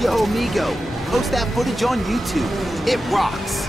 Yo, Migo, post that footage on YouTube. It rocks.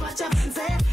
Watch up and say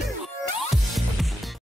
Yeah.